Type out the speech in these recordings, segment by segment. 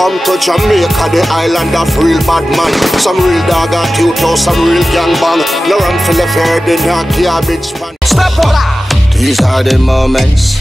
come to Jamaica, the island of real bad man. Some real dog at you, oh, some real gang bang. No run for the fair, the not garbage pan. Step up! These are the moments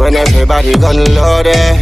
when everybody gun loaded.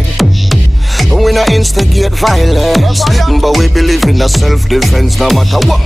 We not instigate violence, but we believe in the self-defense no matter what.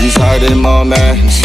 These are the moments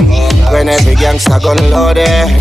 when every gangster gun loaded.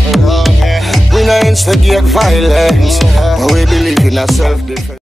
We not instigate violence, but we believe in a self-defense.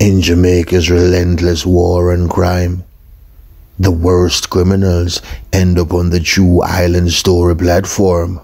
In Jamaica's relentless war and crime, the worst criminals end up on the True Island Story platform.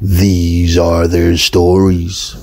These are their stories.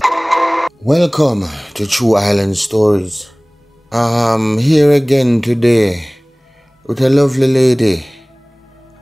Welcome to True Island Stories. I'm here again today with a lovely lady.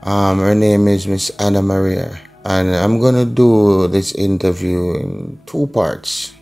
Um, her name is Miss Anna Maria, and I'm gonna do this interview in two parts.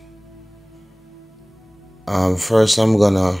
Um, first, I'm gonna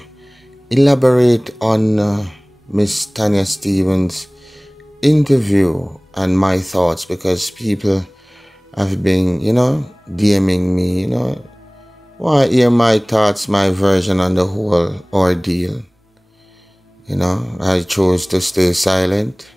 elaborate on uh, Miss Tanya Stephens' interview and my thoughts because people have been, you know, DMing me, you know, why hear my thoughts, my version on the whole ordeal. You know, I chose to stay silent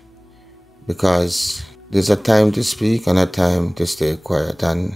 because there's a time to speak and a time to stay quiet, and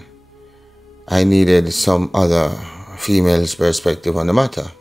I needed some other female's perspective on the matter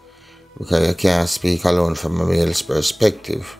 because I can't speak alone from a male's perspective.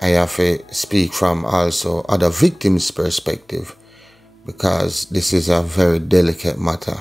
I have to speak from also other victims' perspective because this is a very delicate matter.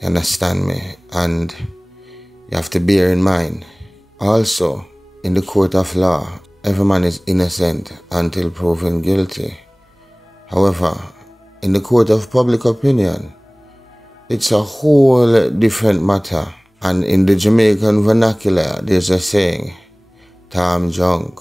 You understand me? And you have to bear in mind also in the court of law, every man is innocent until proven guilty. However, in the court of public opinion, it's a whole different matter. And in the Jamaican vernacular, there's a saying, Tom drunk,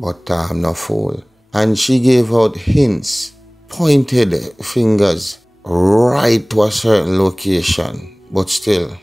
but Tom no fool. And she gave out hints, pointed fingers right to a certain location, but still,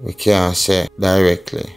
we can't say directly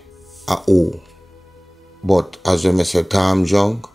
a who. But as we may say, Tom drunk,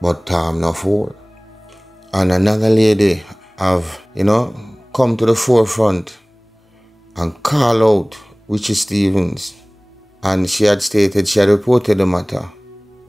but Tom no fool. And another lady have, you know, come to the forefront and call out Richie Stephens. And she had stated she had reported the matter,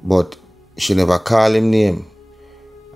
but she never called him name.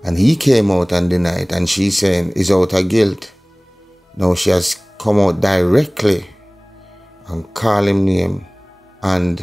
And he came out and denied, and she saying he's out of guilt. Now she has come out directly and call him name. And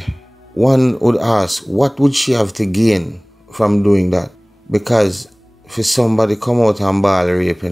one would ask, what would she have to gain from doing that? Because for somebody come out and ball rape, you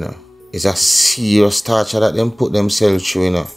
it's a serious torture that them put themselves through, you know,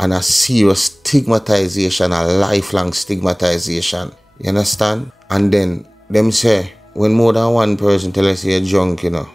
and a serious stigmatization, a lifelong stigmatization. You understand? And then them say, when more than one person tell us you're drunk, you know,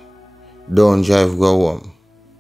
don't drive, go home.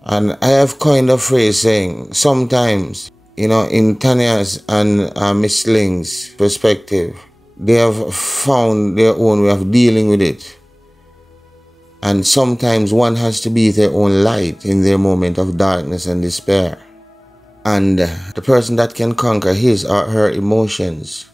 And I have coined a phrase saying sometimes, you know, in Tanya's and uh, Miss Ling's perspective, they have found their own way of dealing with it. And sometimes one has to be their own light in their moment of darkness and despair. And the person that can conquer his or her emotions,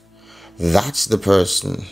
that's the person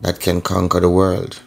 that can conquer the world.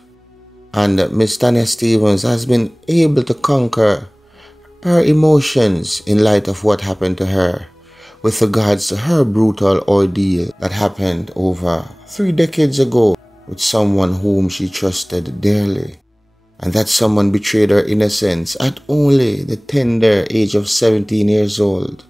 And Miss Tanya Stephens has been able to conquer her emotions in light of what happened to her with regards to her brutal ordeal that happened over three decades ago with someone whom she trusted dearly. And that someone betrayed her innocence at only the tender age of 17 years old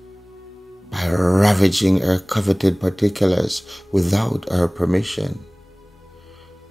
by ravaging her coveted particulars without her permission.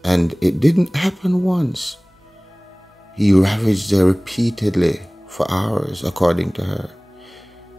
And it didn't happen once. He ravaged her repeatedly for hours, according to her.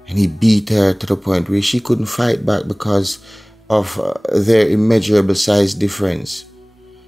And he beat her to the point where she couldn't fight back because of uh, their immeasurable size difference.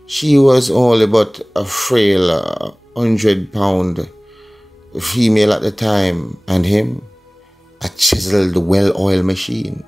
She was only but a frail, uh, hundred pound female at the time, and him, a chiseled, well oiled machine.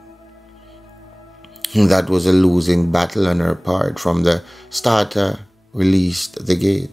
That was a losing battle on her part. From the starter, released the gate.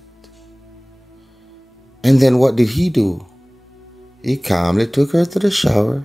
And then what did he do? He calmly took her to the shower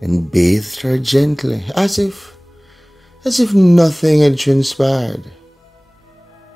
and bathed her gently, as if, as if nothing had transpired.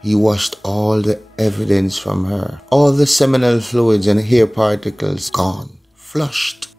He washed all the evidence from her, all the seminal fluids and hair particles gone, flushed.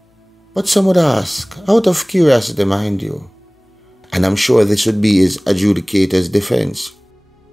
But some would ask, out of curiosity, mind you, and I'm sure this would be his adjudicator's defense.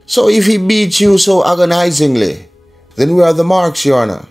So if he beats you so agonizingly, then where are the marks, Your Honor?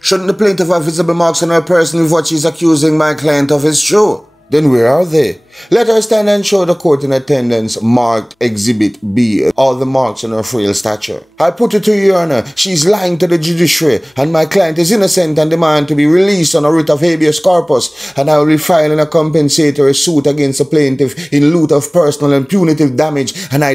Shouldn't the plaintiff have visible marks on her person if what she's accusing my client of is true? Then where are they? Let her stand and show the court in attendance marked Exhibit B, all the marks on her frail stature. I put it to you, Your Honor, she's lying to the judiciary, and my client is innocent and demand to be released on a writ of habeas corpus, and I will be filing a compensatory suit against the plaintiff in lieu of personal and punitive damage, and I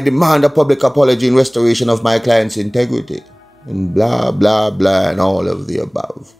demand a public apology in restoration of my client's integrity. And blah, blah, blah, and all of the above.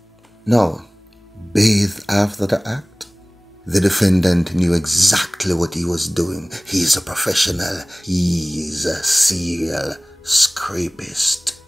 Now, bathe after the act. The defendant knew exactly what he was doing. He's a professional. He's a serial scrapist.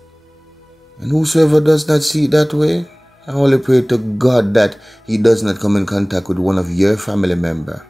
And whosoever does not see it that way, I only pray to God that he does not come in contact with one of your family member.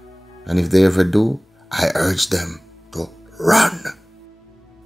And if they ever do, I urge them to run.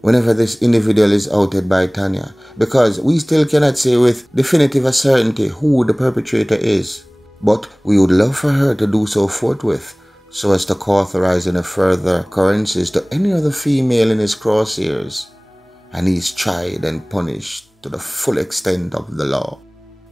Whenever this individual is outed by Tanya, because we still cannot say with definitive certainty who the perpetrator is. But we would love for her to do so forthwith, so as to authorize any further occurrences to any other female in his crosshairs, and he is tried and punished to the full extent of the law.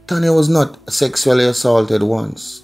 Tanya was not sexually assaulted once,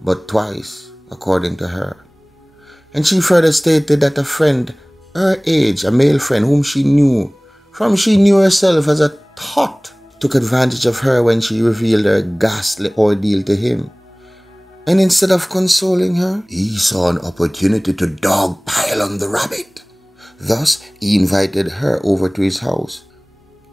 but twice, according to her. And she further stated that a friend, her age, a male friend whom she knew, from she knew herself as a thought, took advantage of her when she revealed her ghastly ordeal to him. And instead of consoling her, he saw an opportunity to dogpile on the rabbit. Thus, he invited her over to his house.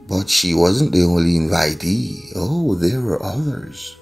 But she wasn't the only invitee. Oh, there were others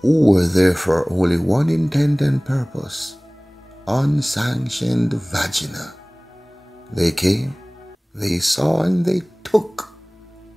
who were there for only one intent and purpose unsanctioned vagina. They came, they saw, and they took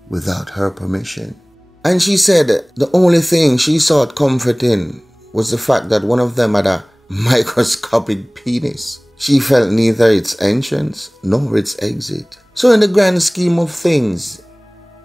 without her permission. And she said the only thing she sought comfort in was the fact that one of them had a microscopic penis. She felt neither its entrance nor its exit. So, in the grand scheme of things,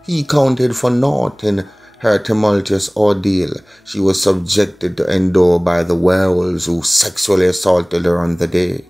he counted for naught in her tumultuous ordeal she was subjected to endure by the werewolves who sexually assaulted her on the day.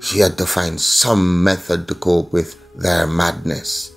She had to find some method to cope with their madness.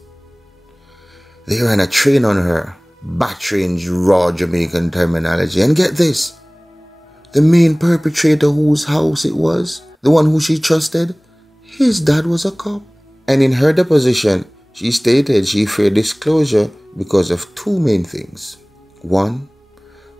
They ran a train on her, battering raw Jamaican terminology. And get this the main perpetrator whose house it was, the one who she trusted, his dad was a cop. And in her deposition, she stated she feared disclosure because of two main things. One,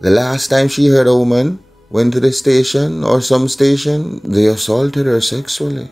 the last time she heard a woman went to the station or some station, they assaulted her sexually.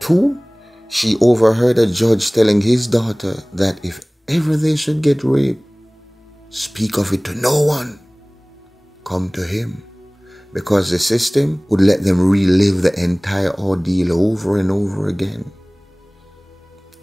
Two, she overheard a judge telling his daughter that if ever they should get raped, speak of it to no one. Come to him. Because the system would let them relive the entire ordeal over and over again.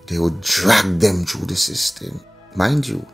They would drag them through the system. Mind you,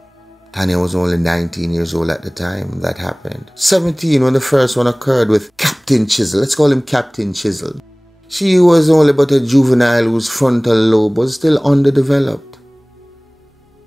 Tanya was only 19 years old at the time that happened. 17 when the first one occurred with Captain Chisel. Let's call him Captain Chisel. She was only but a juvenile whose frontal lobe was still underdeveloped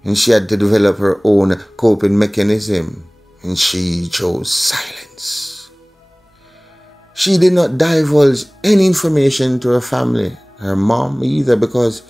and she had to develop her own coping mechanism, and she chose silence. She did not divulge any information to her family, her mom either, because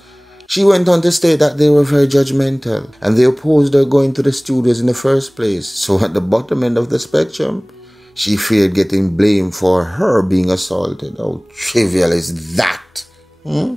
she went on to state that they were very judgmental and they opposed her going to the studios in the first place. So, at the bottom end of the spectrum, she feared getting blamed for her being assaulted. How trivial is that? Hmm?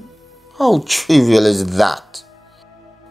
How trivial is that?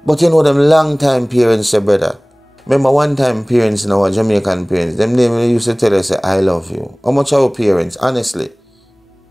But you know them long time parents say brother. Remember one time parents in our Jamaican parents, them they used to tell us I love you. How much our parents, honestly,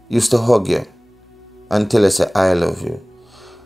used to hug you and tell us I love you.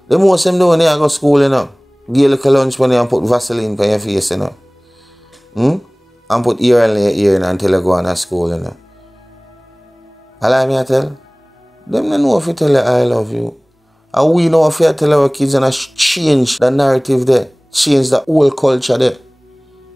The most them do when they go to school, you know. Give a little lunch money and put Vaseline on your face, you know. Hmm? And put ear in your ear until you go on to school, you know. Me to tell. Them don't know if you tell you I love you. And we know if you tell our kids and change the narrative there, change the whole culture there.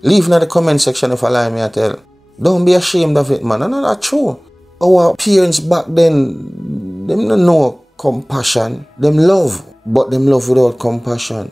Leave in the comment section if I lie me I tell. Don't be ashamed of it, man. And that's true. Our parents back then, them don't know compassion. Them love, but them love without compassion.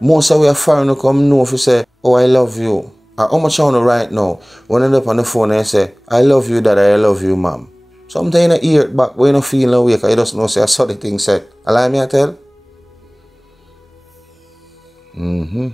Most of our foreign come know if you say, oh, I love you. Or how much I want to right now when I end up on the phone and I say, I love you, dad, I love you, mom. Sometimes I hear it back when I feel no way because I just know say I saw the thing said. Allow me I tell? Mm-hmm.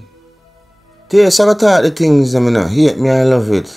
Yes, I got the things I mean, hate me, I love it.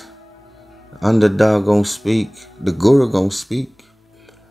Underdog gonna speak, the guru gonna speak.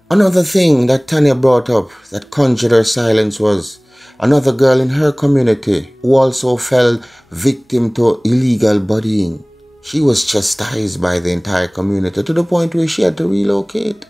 Another thing that Tanya brought up that conjured her silence was another girl in her community who also fell victim to illegal bodying. She was chastised by the entire community to the point where she had to relocate.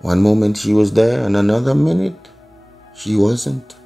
One moment she was there, and another minute she wasn't.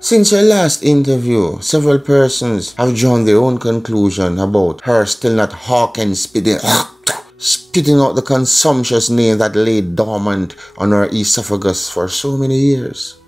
Since her last interview, several persons have drawn their own conclusion about her still not hawking spitting, spitting out the consumptious name that lay dormant on her esophagus for so many years.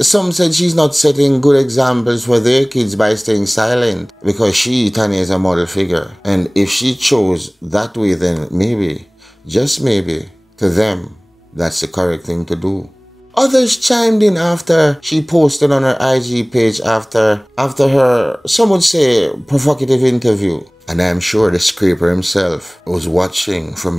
Some said she's not setting good examples for their kids by staying silent because she, Tanya, is a model figure. And if she chose that way, then maybe, just maybe, to them, that's the correct thing to do. Others chimed in after she posted on her IG page after after her some would say provocative interview. And I'm sure the scraper himself was watching from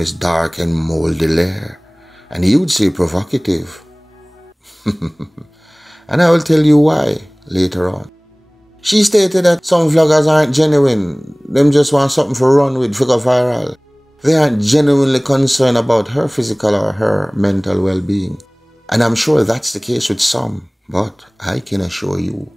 his dark and moldy lair. And he would say provocative. and I will tell you why later on. She stated that some vloggers aren't genuine. Them just want something for run with, figure viral. They aren't genuinely concerned about her physical or her mental well-being. And I'm sure that's the case with some, but I can assure you,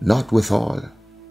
not with all.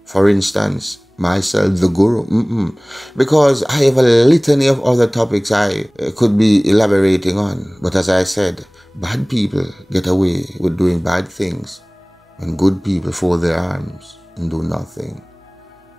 For instance, myself, the guru, mm-mm. because I have a litany of other topics I could be elaborating on. But as I said, bad people get away with doing bad things, and good people fold their arms and do nothing.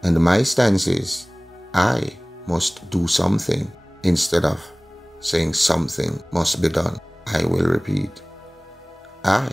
And my stance is, I must do something instead of saying something must be done. I will repeat. I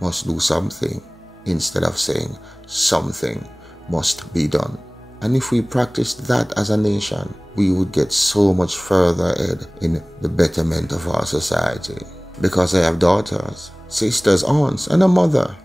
must do something instead of saying something must be done. And if we practiced that as a nation, we would get so much further ahead in the betterment of our society. Because I have daughters, sisters, aunts, and a mother.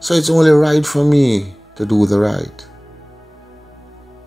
So it's only right for me to do the right.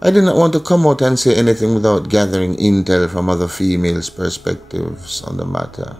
I did not want to come out and say anything without gathering intel from other females' perspectives on the matter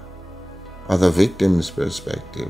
other victim's perspective.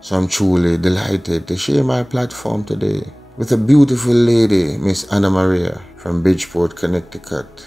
So I'm truly delighted to share my platform today with a beautiful lady, Miss Anna Maria from Bridgeport, Connecticut,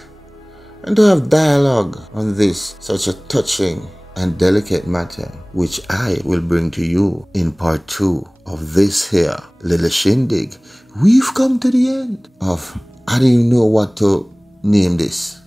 and to have dialogue on this such a touching and delicate matter, which I will bring to you in part two of this here little shindig. We've come to the end of I don't even know what to name this.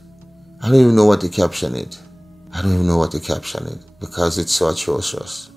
I don't even know what to caption it. I don't even know what to caption it because it's so atrocious.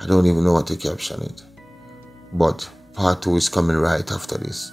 I don't even know what to caption it. But part two is coming right after this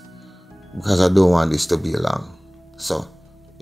because I don't want this to be long. So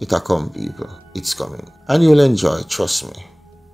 it'll come, people. It's coming. And you'll enjoy, trust me.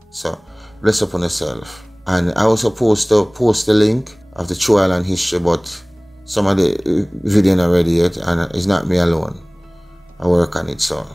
So bless upon yourself. And I was supposed to post the link of the True Island history, but some of the uh, video not ready yet, and it's not me alone. I work on it, so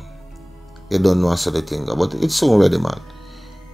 you don't know sort of thing, but it's so ready, man.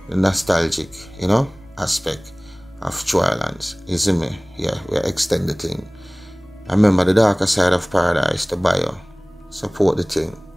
The nostalgic, you know, aspect of True Islands. You see me? Yeah, we extend the thing. I remember the darker side of paradise, the bio. Support the thing.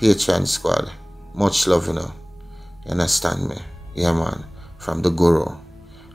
Patreon squad. Much love, you know. You understand me? Yeah, man. From the guru.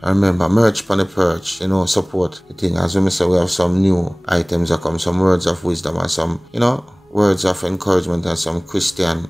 I remember merch on the perch, you know, support the thing. As we say, we have some new items that come, some words of wisdom and some, you know, words of encouragement and some Christian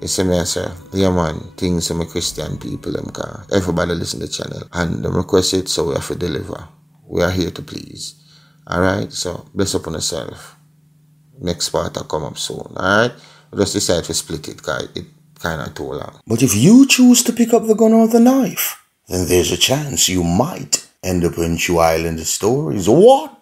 you see me, I yeah man, things some Christian people, them. Everybody listen to the channel. And them request it, so we have to deliver. We are here to please. Alright, so bless upon yourself. Next part will come up soon. Alright? We just decide to split it, because it kind of too out. But if you choose to pick up the gun or the knife, then there's a chance you might end up in True Island stories. What?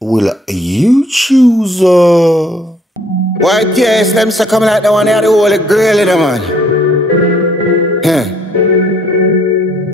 Will you choose, uh... Why, yes, them say coming like the one had the holy grail in the man. Huh.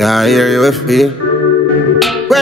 I hear you with me.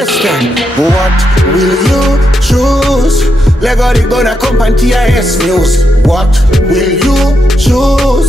Question What will you choose? Lego the gonna come on TIS news. What will you choose?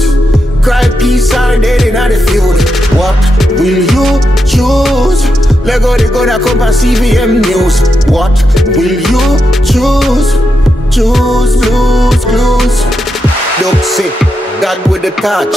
Cry peace or dead in the field. What will you choose? Lego the gonna come on CVM news. What will you choose? choose? Blues, blues. Don't sit, God with the touch.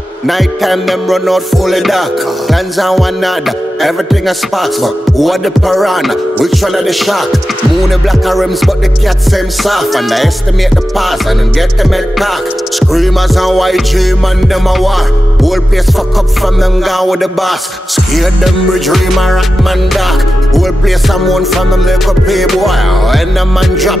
Nighttime them run out fully dark. Plans on one another, everything a sparks. But who are the piranha? Which one are the shark? Moon and black rims, but the cat same soft. And I estimate the pass and then get them head cock. Screamers and YG man them a war. Whole place fuck up from them gone with the boss. Scared them bridge dream a rock man dark. Whole place someone from them like a playboy. When the man drop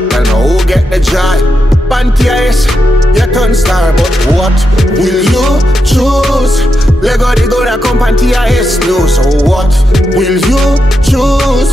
and who get the joy? Panty ice, you turn star, but what will you choose? Lego the go that come panty ice loose. So what will you choose?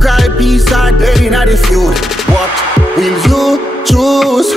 Cry peace are dead in the feud. What will you choose?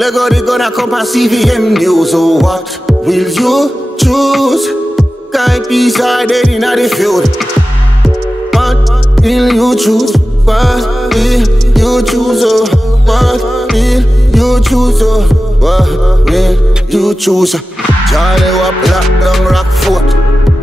Lego the go that come pan CVM news. So what will you choose? Cry peace are dead in the feud. What will you choose? What will you choose? Oh, what will you choose, oh, what will you choose? Charlie was black down rock foot.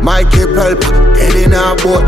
Mikey Pulp, head in a boat.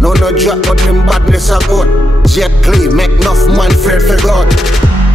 No, no drop, but him badness a good. Jet clean, make enough man afraid for God.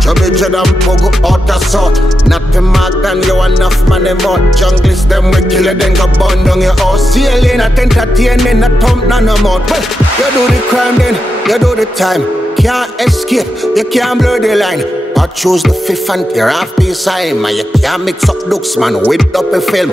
Chubby Jordan Pogo out of sort Nothing more than you enough man them out Junglist them we kill it then go burn down your house Sailing at entertaining a thump none no more Well, you do the crime then, you do the time can't escape, you can't blur the line. I choose the fifth and tear off the side, man. You can't mix up looks, man, with up a film.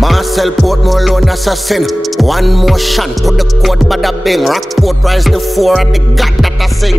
Marcel Portmore lone assassin. One motion to the court, bada bing. Rockport rise the four and the god that I sing.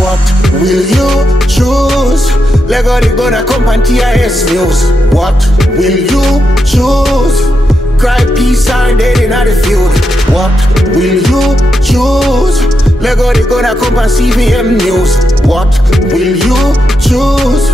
What will you choose? Lego the gonna come and TIS news. What will you choose? Cry peace and dead in the field. What will you choose? Lego they gonna come and CVM news. What will you choose?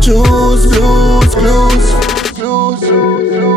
Choose, lose, lose, lose, lose.